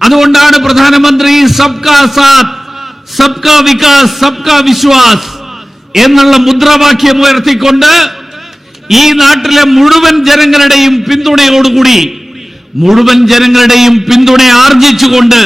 അതുകൊണ്ടാണ് പ്രധാനമന്ത്രി സബ്കാ സാത്ത് സബ്കാ വികാസ് സബ്കാ വിശ്വാസ് എന്നുള്ള മുദ്രാവാക്യം ഉയർത്തിക്കൊണ്ട് ഈ നാട്ടിലെ മുഴുവൻ ജനങ്ങളുടെയും പിന്തുണയോടുകൂടി മുഴുവൻ ജനങ്ങളുടെയും പിന്തുണ ആർജിച്ചുകൊണ്ട്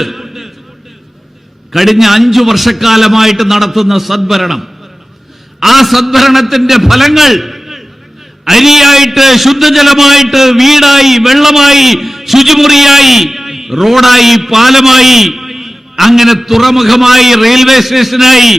കഴിഞ്ഞ അഞ്ചു വർഷക്കാലമായിട്ട് നടത്തുന്ന സദ്ഭരണം. ആ സദ്ഭരണത്തിന്റെ ഫലങ്ങൾ അരിയായിട്ട് ശുദ്ധജലമായിട്ട് വീടായി വെള്ളമായി ശുചിമുറിയായി റോഡായി പാലമായി അങ്ങനെ തുറമുഖമായി റെയിൽവേ സ്റ്റേഷനായി.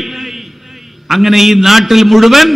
അങ്ങനെ ഈ നാട്ടിൽ മുഴുവൻ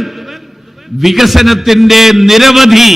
വികസനത്തിന്റെ നിരവധി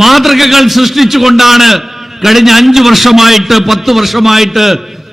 മാതൃകകൾ സൃഷ്ടിച്ചുകൊണ്ടാണ് കഴിഞ്ഞ അഞ്ചു വർഷമായിട്ട് പത്ത് വർഷമായിട്ട്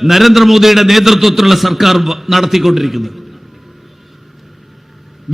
നരേന്ദ്രമോദിയുടെ നേതൃത്വത്തിലുള്ള സർക്കാർ നടത്തിക്കൊണ്ടിരിക്കുന്നത്.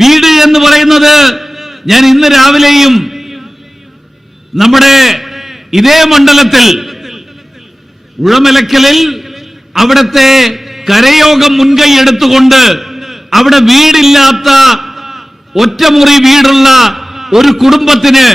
വീട് എന്ന് പറയുന്നത് ഞാൻ ഇന്ന് രാവിലെയും നമ്മുടെ ഇതേ മണ്ഡലത്തിൽ ഉഴമലക്കലിൽ അവിടത്തെ കരയോഗം മുൻകൈ എടുത്തുകൊണ്ട് അവിടെ വീടില്ലാത്ത ഒറ്റമുറി വീടുള്ള ഒരു കുടുംബത്തിന്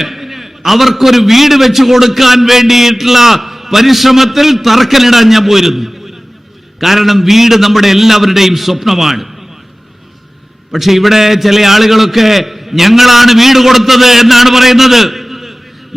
അവർക്കൊരു വീട് വെച്ചു കൊടുക്കാൻ വേണ്ടിയിട്ടുള്ള പരിശ്രമത്തിൽ തറക്കല്ലിടാൻ ഞാൻ പോയിരുന്നു. കാരണം വീട് നമ്മുടെ എല്ലാവരുടെയും സ്വപ്നമാണ്. പക്ഷെ ഇവിടെ ചില ആളുകളൊക്കെ ഞങ്ങളാണ് വീട് കൊടുത്തത് എന്നാണ് പറയുന്നത്.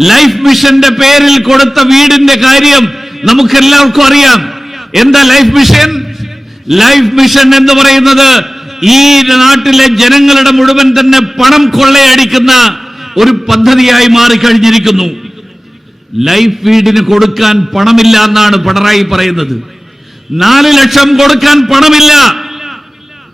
ലൈഫ് മിഷന്റെ പേരിൽ കൊടുത്ത വീടിന്റെ കാര്യം നമുക്കെല്ലാവർക്കും അറിയാം. എന്താ ലൈഫ് മിഷൻ? ലൈഫ് മിഷൻ എന്ന് പറയുന്നത് ഈ നാട്ടിലെ ജനങ്ങളുടെ മുഴുവൻ തന്നെ പണം കൊള്ളയടിക്കുന്ന ഒരു പദ്ധതിയായി മാറിക്കഴിഞ്ഞിരിക്കുന്നു. ലൈഫ് വീടിന് കൊടുക്കാൻ പണമില്ല എന്നാണ് പിണറായി പറയുന്നത്. നാല് ലക്ഷം കൊടുക്കാൻ പണമില്ല.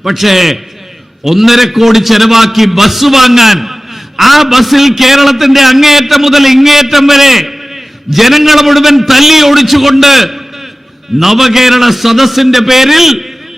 പക്ഷേ ഒന്നര കോടി ചെലവാക്കി ബസ് വാങ്ങാൻ ആ ബസ്സിൽ കേരളത്തിന്റെ അങ്ങേയറ്റം മുതൽ ഇങ്ങേയറ്റം വരെ ജനങ്ങളെ മുഴുവൻ തല്ലി ഓടിച്ചുകൊണ്ട് നവകേരള സദസ്സിന്റെ പേരിൽ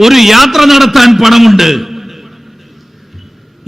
ഒരു യാത്ര നടത്താൻ പണമുണ്ട്.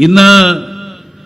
ഇന്ന്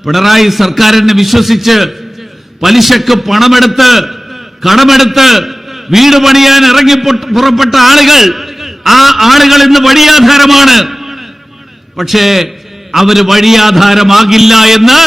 പിണറായി സർക്കാരിനെ വിശ്വസിച്ച് പലിശക്ക് പണമെടുത്ത് കടമെടുത്ത് വീട് പണിയാൻ ഇറങ്ങി പുറപ്പെട്ട ആളുകൾ ആ ആളുകൾ ഇന്ന് വഴിയാധാരമാണ്. പക്ഷേ അവർ വഴിയാധാരമാകില്ല എന്ന്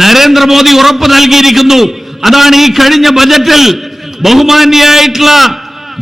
നരേന്ദ്രമോദി ഉറപ്പ് നൽകിയിരിക്കുന്നു. അതാണ് ഈ കഴിഞ്ഞ ബജറ്റിൽ ബഹുമാന്യായിട്ടുള്ള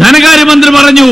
ധനകാര്യമന്ത്രി പറഞ്ഞു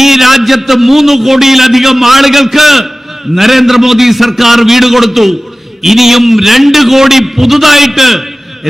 ഈ രാജ്യത്ത് മൂന്ന് കോടിയിലധികം ആളുകൾക്ക് നരേന്ദ്രമോദി സർക്കാർ വീട് കൊടുത്തു. ഇനിയും രണ്ട് കോടി പുതുതായിട്ട്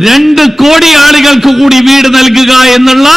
രണ്ട് കോടി ആളുകൾക്ക് കൂടി വീട് നൽകുക എന്നുള്ള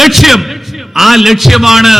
ലക്ഷ്യം. ആ ലക്ഷ്യമാണ്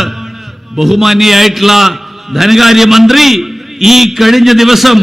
ബഹുമാന്യായിട്ടുള്ള ധനകാര്യമന്ത്രി ഈ കഴിഞ്ഞ ദിവസം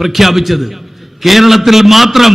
പ്രഖ്യാപിച്ചത്. കേരളത്തിൽ മാത്രം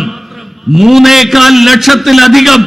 മൂന്നേകാൽ ലക്ഷത്തിലധികം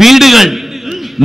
വീടുകൾ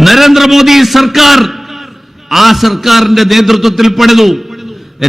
നരേന്ദ്രമോദി സർക്കാർ ആ സർക്കാരിന്റെ നേതൃത്വത്തിൽ പണിതു.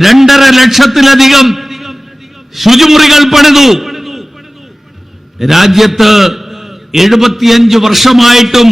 രണ്ടര ലക്ഷത്തിലധികം ശുചിമുറികൾ പണിതു. രാജ്യത്ത് എഴുപത്തിയഞ്ച് വർഷമായിട്ടും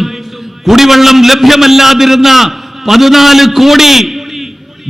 കുടിവെള്ളം ലഭ്യമല്ലാതിരുന്ന പതിനാല് കോടി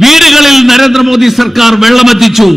വീടുകളിൽ നരേന്ദ്രമോദി സർക്കാർ വെള്ളമെത്തിച്ചു.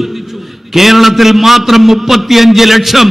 കേരളത്തിൽ മാത്രം മുപ്പത്തിയഞ്ച് ലക്ഷം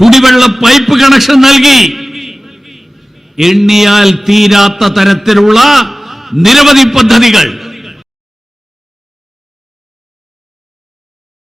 കുടിവെള്ള പൈപ്പ് കണക്ഷൻ നൽകി. എണ്ണിയാൽ തീരാത്ത തരത്തിലുള്ള നിരവധി പദ്ധതികൾ.